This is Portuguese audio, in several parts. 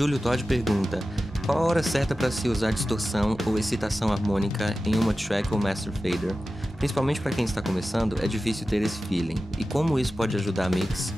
Júlio Todd pergunta: Qual a hora certa para se usar distorção ou excitação harmônica em uma track ou master fader? Principalmente para quem está começando, é difícil ter esse feeling. E como isso pode ajudar a mix?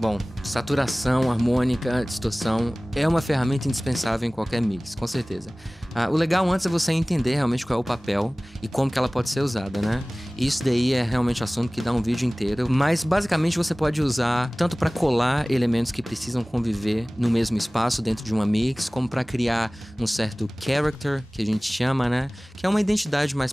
Bom, saturação, harmônica, distorção é uma ferramenta indispensável em qualquer mix, com certeza. Ah, o legal antes é você entender realmente qual é o papel e como que ela pode ser usada, né? Isso daí é realmente assunto que dá um vídeo inteiro, mas basicamente você pode usar tanto para colar elementos que precisam conviver no mesmo espaço dentro de uma mix, como para criar um certo character, que a gente chama, né? Que é uma identidade mais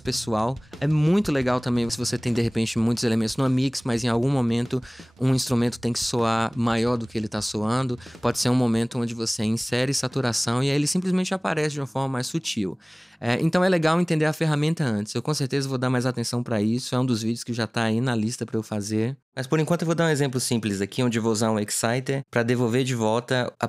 pessoal. É muito legal também se você tem de repente muitos elementos numa mix, mas em algum momento um instrumento tem que soar maior do que ele está soando. Pode ser um momento onde você insere saturação e aí ele simplesmente aparece de uma forma mais sutil. É, então é legal entender a ferramenta antes. Eu com certeza vou dar mais atenção para isso. É um dos vídeos que já está aí na lista para eu fazer. Mas por enquanto eu vou dar um exemplo simples aqui, onde eu vou usar um exciter para devolver de volta a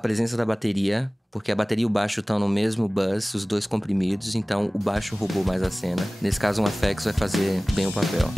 presença da bateria, porque a bateria e o baixo estão no mesmo bus, os dois comprimidos, então o baixo roubou mais a cena. Nesse caso, um FX vai fazer bem o papel.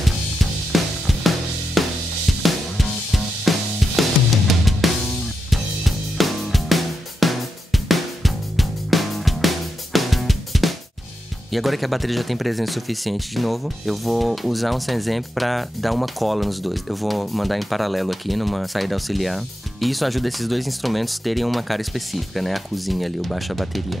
E agora que a bateria já tem presença suficiente de novo, eu vou usar um exemplo para dar uma cola nos dois. Eu vou mandar em paralelo aqui numa saída auxiliar. E isso ajuda esses dois instrumentos terem uma cara específica, né? A cozinha ali, o baixo a bateria.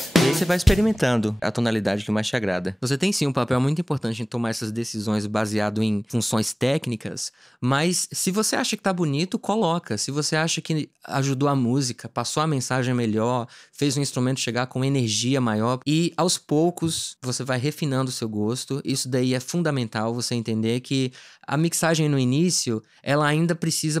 Você vai experimentando a tonalidade que mais te agrada. Você tem sim um papel muito importante em tomar essas decisões baseado em funções técnicas, mas se você acha que tá bonito, coloca. Se você acha que ajudou a música, passou a mensagem melhor, fez o instrumento chegar com energia maior e aos poucos você vai refinando o seu gosto. Isso daí é fundamental você entender que a mixagem no início, ela ainda precisa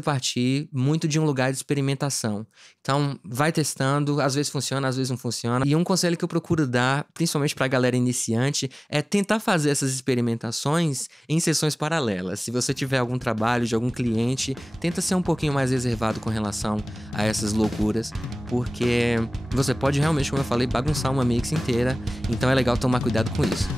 partir muito de um lugar de experimentação. Então, vai testando, às vezes funciona, às vezes não funciona. E um conselho que eu procuro dar, principalmente para a galera iniciante, é tentar fazer essas experimentações em sessões paralelas. Se você tiver algum trabalho de algum cliente, tenta ser um pouquinho mais reservado com relação a essas loucuras, porque você pode realmente, como eu falei, bagunçar uma mix inteira. Então é legal tomar cuidado com isso.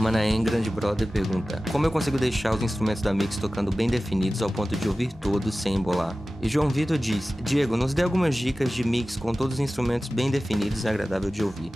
Manaém, grande brother, pergunta: Como eu consigo deixar os instrumentos da mix tocando bem definidos ao ponto de ouvir todos sem embolar? E João Vitor diz: Diego, nos dê algumas dicas de mix com todos os instrumentos bem definidos e agradável de ouvir.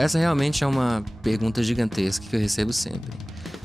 Essa realmente é uma pergunta gigantesca que eu recebo sempre.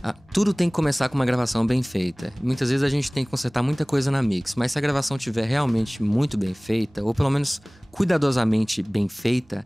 Ah, tudo tem que começar com uma gravação bem feita. Muitas vezes a gente tem que consertar muita coisa na mix, mas se a gravação estiver realmente muito bem feita, ou pelo menos cuidadosamente bem feita,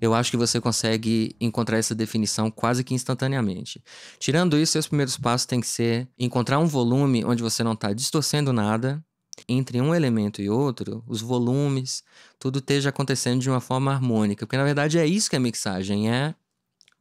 eu acho que você consegue encontrar essa definição quase que instantaneamente. Tirando isso, seus primeiros passos têm que ser encontrar um volume onde você não está distorcendo nada, entre um elemento e outro, os volumes, tudo esteja acontecendo de uma forma harmônica. Porque na verdade é isso que é mixagem, é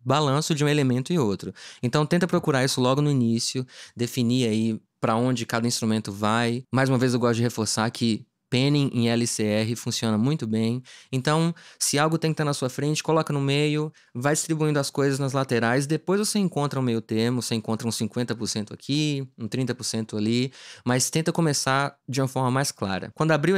balanço de um elemento e outro. Então tenta procurar isso logo no início, definir aí para onde cada instrumento vai. Mais uma vez eu gosto de reforçar que Penning em LCR funciona muito bem. Então, se algo tem que estar na sua frente, coloca no meio, vai distribuindo as coisas nas laterais, depois você encontra um meio termo, você encontra um 50% aqui, um 30% ali, mas tenta começar de uma forma mais clara. Quando abrir o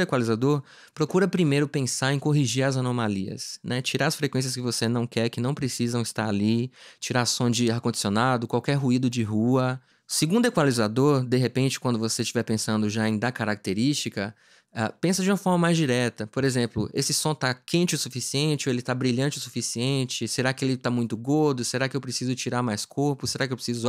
equalizador, procura primeiro pensar em corrigir as anomalias, né? Tirar as frequências que você não quer, que não precisam estar ali, tirar som de ar-condicionado, qualquer ruído de rua. Segundo equalizador, de repente, quando você estiver pensando já em dar característica, Uh, pensa de uma forma mais direta. Por exemplo, esse som tá quente o suficiente ou ele tá brilhante o suficiente? Será que ele tá muito gordo? Será que eu preciso tirar mais corpo? Será que eu preciso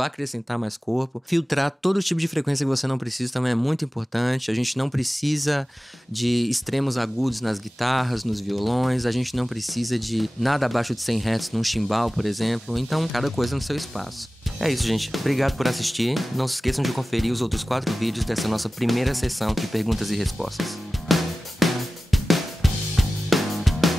acrescentar mais corpo? Filtrar todo tipo de frequência que você não precisa também é muito importante. A gente não precisa de extremos agudos nas guitarras, nos violões. A gente não precisa de nada abaixo de 100 Hz num chimbal, por exemplo. Então, cada coisa no seu espaço. É isso, gente. Obrigado por assistir. Não se esqueçam de conferir os outros quatro vídeos dessa nossa primeira sessão de perguntas e respostas.